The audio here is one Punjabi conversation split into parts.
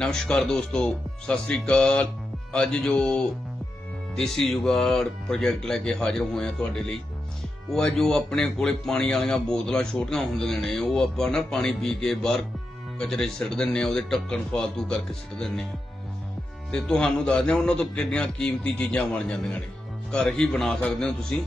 ਨਮਸਕਾਰ ਦੋਸਤੋ, ਸਤਿ ਸ੍ਰੀ ਅਕਾਲ। ਅੱਜ ਜੋ ਦੇਸੀ ਜੁਗਾੜ ਪ੍ਰੋਜੈਕਟ ਲੈ ਕੇ ਹਾਜ਼ਰ ਹੋਏ ਆ ਤੁਹਾਡੇ ਲਈ, ਉਹ ਹੈ ਜੋ ਆਪਣੇ ਕੋਲੇ ਪਾਣੀ ਵਾਲੀਆਂ ਬੋਤਲਾਂ ਛੋਟੀਆਂ ਹੁੰਦੀਆਂ ਨੇ, ਉਹ ਆਪਾਂ ਨਾ ਪਾਣੀ ਪੀ ਕੇ ਬਾਹਰ ਕਚਰੇ ਸਿੱਟ ਦਿੰਨੇ ਆ, ਉਹਦੇ ਢੱਕਣ ਫਾਲਤੂ ਕਰਕੇ ਸਿੱਟ ਦਿੰਨੇ ਆ। ਤੇ ਤੁਹਾਨੂੰ ਦੱਸਦੇ ਆ ਉਹਨਾਂ ਤੋਂ ਕਿੰਨੀਆਂ ਕੀਮਤੀ ਚੀਜ਼ਾਂ ਬਣ ਜਾਂਦੀਆਂ ਨੇ। ਘਰ ਹੀ ਬਣਾ ਸਕਦੇ ਹੋ ਤੁਸੀਂ।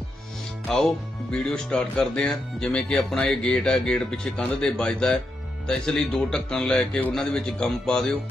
ਆਓ, ਵੀਡੀਓ ਸਟਾਰਟ ਕਰਦੇ ਆ। ਜਿਵੇਂ ਕਿ ਆਪਣਾ ਇਹ ਗੇਟ ਹੈ ਗੇਟ ਪਿੱਛੇ ਕੰਧ ਦੇ ਵੱਜਦਾ ਹੈ। ਤਾਂ ਇਸ ਲਈ ਦੋ ਢੱਕਣ ਲੈ ਕੇ ਉਹਨਾਂ ਦੇ ਵਿੱਚ ਗਮ ਪਾ ਦਿਓ।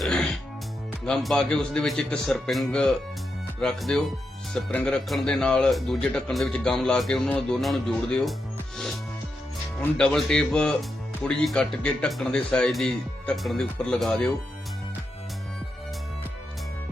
ਗਮ ਪਾ ਕੇ ਉਸ ਦੇ ਵਿੱਚ ਇੱਕ ਸਰਪਿੰਗ ਰੱਖ ਦਿਓ। ਸਪਰਿੰਗ ਰੱਖਣ ਦੇ ਨਾਲ ਦੂਜੇ ਢੱਕਣ ਦੇ ਵਿੱਚ ਗਮ ਲਾ ਕੇ ਉਹਨਾਂ ਦੋਨਾਂ ਨੂੰ ਜੋੜ ਦਿਓ। ਹੁਣ ਡਬਲ ਟੇਪ ਥੋੜੀ ਜੀ ਕੱਟ ਕੇ ਢੱਕਣ ਦੇ ਸਾਈਜ਼ ਦੀ ਢੱਕਣ ਦੇ ਉੱਪਰ ਲਗਾ ਦਿਓ।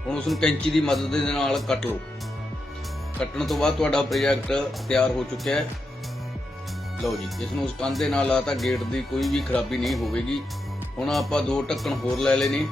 ਹੁਣ ਉਸ ਨੂੰ ਕੈਂਚੀ ਦੀ ਮਦਦ ਦੇ ਨਾਲ ਕੱਟ ਲਓ। ਕੱਟਣ ਤੋਂ ਬਾਅਦ ਤੁਹਾਡਾ ਪ੍ਰੋਜੈਕਟ ਤਿਆਰ ਹੋ ਚੁੱਕਿਆ ਹੈ। ਲਓ ਜੀ ਇਸ ਨੂੰ ਉਸ ਕੰਧ ਦੇ ਨਾਲ ਲਾਤਾ, ਗੇਟ ਦੀ ਕੋਈ ਵੀ ਖਰਾਬੀ ਨਹੀਂ ਹੋਵੇਗੀ। ਹੁਣ ਆਪਾਂ ਦੋ ਢੱਕਣ ਹੋਰ ਲੈ ਲਏ ਨੇ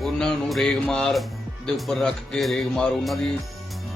ਉਹਨਾਂ ਨੂੰ ਰੇਗਮਾਰ ਦੇ ਉੱਪਰ ਰੱਖ ਕੇ ਰੇਗਮਾਰ ਉਹਨਾਂ ਦੀ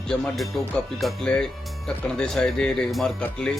ਜਮਾ ਡਿਟੋ ਕਾਪੀ ਕੱਟ ਲਏ ਢੱਕਣ ਦੇ ਸਾਈਜ਼ ਦੇ ਰੇਗਮਾਰ ਕੱਟ ਲਏ।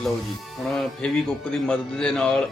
ਲਓ ਜੀ, ਹੁਣ ਫੇਵੀ ਕੁੱਕ ਦੀ ਮਦਦ ਦੇ ਨਾਲ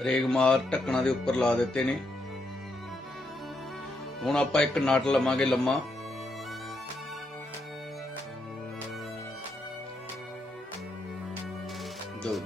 ਰੇਗਮਾਰ ਢੱਕਣਾਂ ਦੇ ਉੱਪਰ ਲਾ ਦਿੱਤੇ ਨੇ। ਹੁਣ ਆਪਾਂ ਇੱਕ ਨਟ ਲਵਾਂਗੇ ਲੰਮਾ। ਦੋ।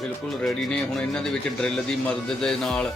ਬਿਲਕੁਲ ਰੈਡੀ ਨੇ। ਹੁਣ ਇਹਨਾਂ ਦੇ ਵਿੱਚ ਡਰਿਲ ਦੀ ਮਦਦ ਦੇ ਨਾਲ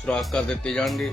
ਸੁਰਾਖ ਕਰ ਦਿੱਤੇ ਜਾਣਗੇ।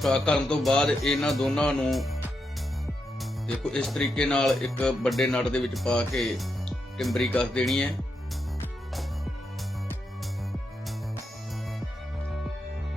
ਸੁਰਾਖ ਕਰਨ ਤੋਂ ਬਾਅਦ ਇਹਨਾਂ ਦੋਨਾਂ ਨੂੰ ਦੇਖੋ, ਇਸ ਤਰੀਕੇ ਨਾਲ ਇੱਕ ਵੱਡੇ ਨਟ ਦੇ ਵਿੱਚ ਪਾ ਕੇ ਟਿੰਬਰੀ ਕੱਸ ਦੇਣੀ ਹੈ।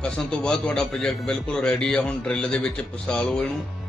ਕਸਣ ਤੋਂ ਬਾਅਦ ਤੁਹਾਡਾ ਪ੍ਰੋਜੈਕਟ ਬਿਲਕੁਲ ਰੈਡੀ ਹੈ ਹੁਣ ਡਰਿਲ ਦੇ ਵਿੱਚ ਪਸਾ ਲਓ ਇਹਨੂੰ।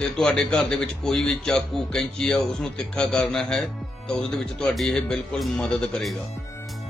ਤੇ ਤੁਹਾਡੇ ਘਰ ਦੇ ਵਿੱਚ ਕੋਈ ਵੀ ਚਾਕੂ, ਕੈਂਚੀ ਆ ਉਸ ਨੂੰ ਤਿੱਖਾ ਕਰਨਾ ਹੈ, ਤਾਂ ਉਸ ਦੇ ਵਿੱਚ ਤੁਹਾਡੀ ਇਹ ਬਿਲਕੁਲ ਮਦਦ ਕਰੇਗਾ।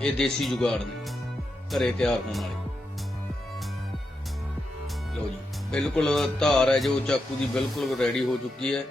ਇਹ ਦੇਸੀ ਜੁਗਾੜ ਨੇ, ਘਰੇ ਤਿਆਰ ਹੋਣ ਵਾਲੇ। ਲਓ ਜੀ, ਬਿਲਕੁਲ ਧਾਰ ਹੈ ਜੋ ਚਾਕੂ ਦੀ ਬਿਲਕੁਲ ਰੈਡੀ ਹੋ ਚੁੱਕੀ ਹੈ।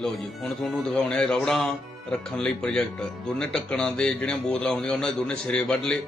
ਲਓ ਜੀ, ਹੁਣ ਤੁਹਾਨੂੰ ਦਿਖਾਉਣਾ ਹੈ ਰਬੜਾਂ ਰੱਖਣ ਲਈ ਪ੍ਰੋਜੈਕਟ ਦੋਨੇ ਢੱਕਣਾਂ ਦੇ ਜਿਹੜੀਆਂ ਬੋਤਲਾਂ ਹੁੰਦੀਆਂ, ਉਹਨਾਂ ਦੇ ਦੋਨੇ ਸਿਰੇ ਵੱਢ ਲਏ।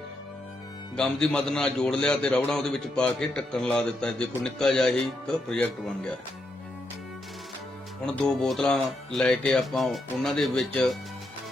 ਗਮ ਦੀ ਮਦਦ ਨਾਲ ਜੋੜ ਲਿਆ ਤੇ ਰਵੜਾ ਉਹਦੇ ਵਿੱਚ ਪਾ ਕੇ ਢੱਕਣ ਲਾ ਦਿੱਤਾ। ਦੇਖੋ, ਨਿੱਕਾ ਜਿਹਾ ਹੀ ਇੱਕ ਪ੍ਰੋਜੈਕਟ ਬਣ ਗਿਆ। ਹੁਣ ਦੋ ਬੋਤਲਾਂ ਲੈ ਕੇ ਆਪਾਂ ਉਹਨਾਂ ਦੇ ਵਿੱਚ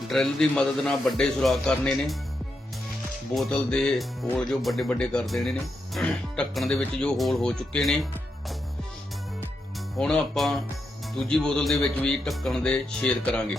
ਡਰਿਲ ਦੀ ਮਦਦ ਨਾਲ ਵੱਡੇ ਸੁਰਾਖ ਕਰਨੇ ਨੇ। ਬੋਤਲ ਦੇ ਹੋਲ ਜੋ ਵੱਡੇ ਵੱਡੇ ਕਰ ਦੇਣੇ ਨੇ। ਢੱਕਣ ਦੇ ਵਿੱਚ ਜੋ ਹੋਲ ਹੋ ਚੁੱਕੇ ਨੇ। ਹੁਣ ਆਪਾਂ ਦੂਜੀ ਬੋਤਲ ਦੇ ਵਿੱਚ ਵੀ ਢੱਕਣ ਦੇ ਛੇਦ ਕਰਾਂਗੇ।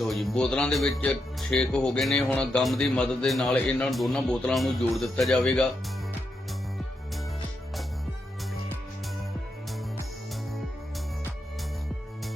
ਲੋ ਜੀ, ਬੋਤਲਾਂ ਦੇ ਵਿੱਚ ਛੇਕ ਹੋ ਗਏ ਨੇ। ਹੁਣ ਗਮ ਦੀ ਮਦਦ ਦੇ ਨਾਲ ਇਹਨਾਂ ਦੋਨਾਂ ਬੋਤਲਾਂ ਨੂੰ ਜੋੜ ਦਿੱਤਾ ਜਾਵੇਗਾ।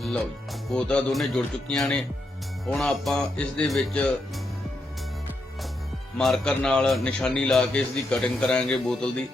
ਲਓ ਜੀ, ਬੋਤਲਾਂ ਦੋਨੇ ਜੁੜ ਚੁੱਕੀਆਂ ਨੇ। ਹੁਣ ਆਪਾਂ ਇਸ ਦੇ ਵਿੱਚ ਮਾਰਕਰ ਨਾਲ ਨਿਸ਼ਾਨੀ ਲਾ ਕੇ ਇਸ ਦੀ ਕਟਿੰਗ ਕਰਾਂਗੇ ਬੋਤਲ ਦੀ।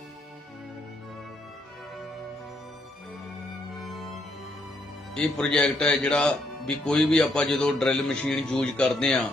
ਇਹ ਪ੍ਰੋਜੈਕਟ ਹੈ ਜਿਹੜਾ ਵੀ ਕੋਈ ਵੀ ਆਪਾਂ ਜਦੋਂ ਡਰਿਲ ਮਸ਼ੀਨ ਯੂਜ਼ ਕਰਦੇ ਆ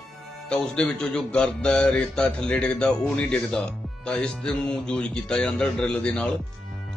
ਤਾਂ ਉਸ ਦੇ ਵਿੱਚੋਂ ਜੋ ਗਰਦ ਹੈ, ਰੇਤਾ ਥੱਲੇ ਡਿੱਗਦਾ, ਉਹ ਨਹੀਂ ਡਿੱਗਦਾ। ਤਾਂ ਇਸ ਨੂੰ ਯੂਜ਼ ਕੀਤਾ ਜਾਂਦਾ ਡਰਿਲ ਦੇ ਨਾਲ।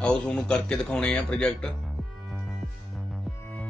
ਆਓ ਤੁਹਾਨੂੰ ਕਰਕੇ ਦਿਖਾਉਣੇ ਆ ਪ੍ਰੋਜੈਕਟ।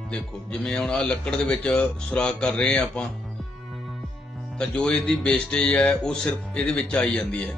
ਦੇਖੋ, ਜਿਵੇਂ ਹੁਣ ਆ ਲੱਕੜ ਦੇ ਵਿੱਚ ਸੁਰਾਖ ਕਰ ਰਹੇ ਆ ਆਪਾਂ, ਤਾਂ ਜੋ ਇਹਦੀ ਵੇਸਟੇਜ ਹੈ, ਉਹ ਸਿਰਫ ਇਹਦੇ ਵਿੱਚ ਆਈ ਜਾਂਦੀ ਹੈ।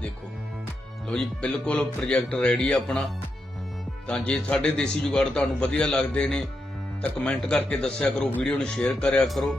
ਦੇਖੋ। ਲੋ ਜੀ, ਬਿਲਕੁਲ ਪ੍ਰੋਜੈਕਟ ਰੈਡੀ ਆ ਆਪਣਾ। ਤਾਂ ਜੇ ਸਾਡੇ ਦੇਸੀ ਜੁਗਾੜ ਤੁਹਾਨੂੰ ਵਧੀਆ ਲੱਗਦੇ ਨੇ, ਤਾਂ ਕਮੈਂਟ ਕਰਕੇ ਦੱਸਿਆ ਕਰੋ ਵੀਡੀਓ ਨੂੰ ਸ਼ੇਅਰ ਕਰਿਆ ਕਰੋ।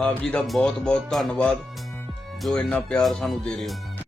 ਆਪ ਜੀ ਦਾ ਬਹੁਤ ਬਹੁਤ ਧੰਨਵਾਦ, ਜੋ ਇੰਨਾ ਪਿਆਰ ਸਾਨੂੰ ਦੇ ਰਹੇ ਹੋ।